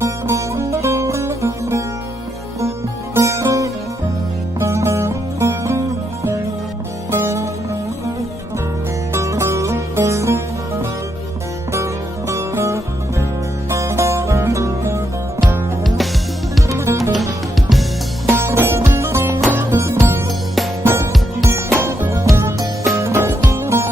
Música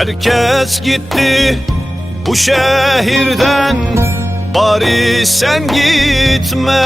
Herkes gitti bu şehirden. Bari sen gitme.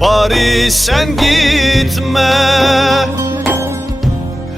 Bari sen gitme.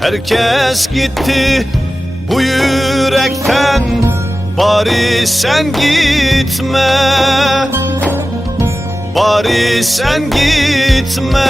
Herkes gitti bu yürekten. Bari sen gitme. Bari sen gitme.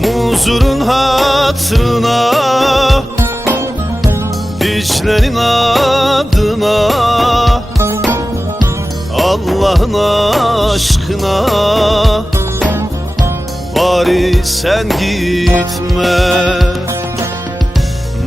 Muzurun hatırına aşkına. Bari sen gitme.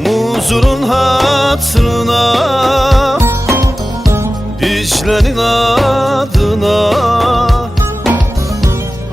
Muzurun hatırına. Dicle'nin adına.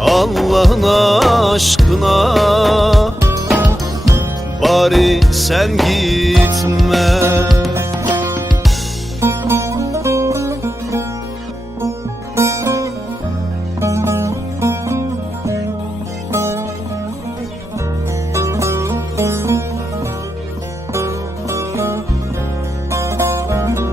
Allah'ın aşkına. Bari sen gitme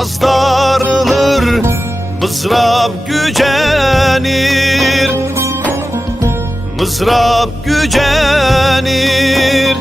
saz darılır Mızrap gücenir. Mızrap gücenir.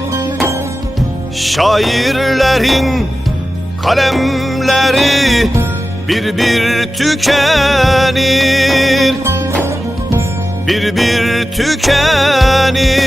Şairlerin kalemleri bir bir tükenir. Bir bir tükenir.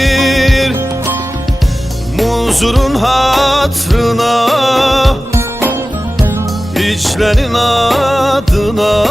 Muzurun hatrına Hiçlerin adına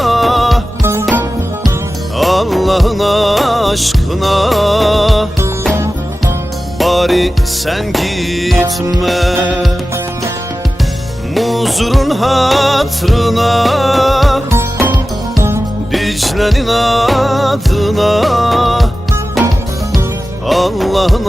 Allah'ın aşkına. Bari sen gitme Muzurun hatrına. Dicle'nin adına Allah'ın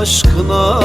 aşkına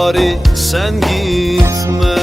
Bari sen gitme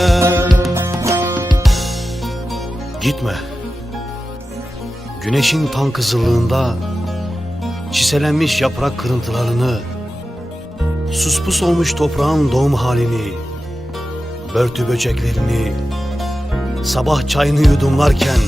Gitme. Güneşin tan kızıllığında çiselenmiş yaprak kırıntılarını, suspus olmuş toprağın doğum halini, börtü böceklerini, sabah çayını yudumlarken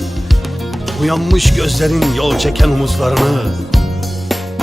uyanmış gözlerin yol çeken umutlarını,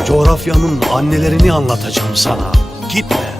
coğrafyanın annelerini anlatacağım sana. Gitme.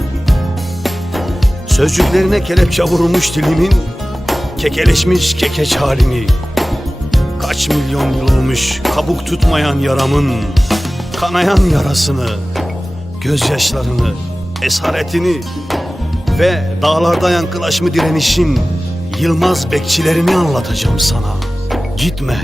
Sözcüklerine kelepçe vurulmuş dilimin kekeleşmiş kekeç halini. Kaç milyon yıl olmuş kabuk tutmayan yaramın Kanayan yarasını Gözyaşlarını Esaretini Ve dağlarda yankılaşma direnişin Yılmaz bekçilerini anlatacağım sana. Gitme.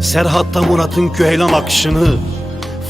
Serhat'ta Murat'ın küheylan akışını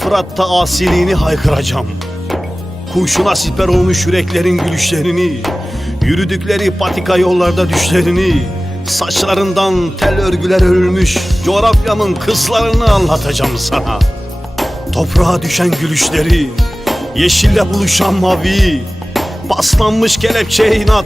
Fırat'ta asiliğini haykıracağım Kurşuna siper olmuş yüreklerin gülüşlerini Yürüdükleri patika yollarda düşlerini Saçlarından tel örgüler örülmüş Coğrafyamın kızlarını anlatacağım sana. Toprağa düşen gülüşleri Yeşille buluşan mavi Paslanmış kelepçeye inat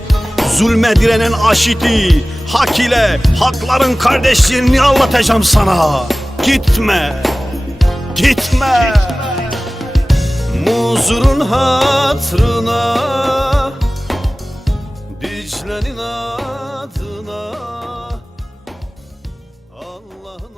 Zulme direnen aşiti Hak ile hakların kardeşliğini anlatacağım sana. Gitme Gitme Muzurun hatrına Dicle'nin adına Allah'ın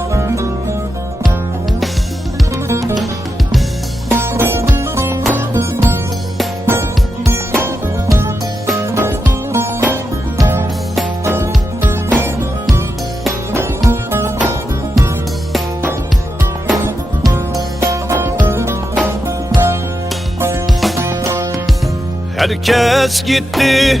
Herkes gitti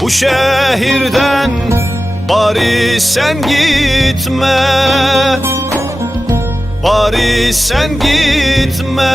bu şehirden Bari sen gitme. Bari sen gitme.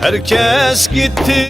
Herkes gitti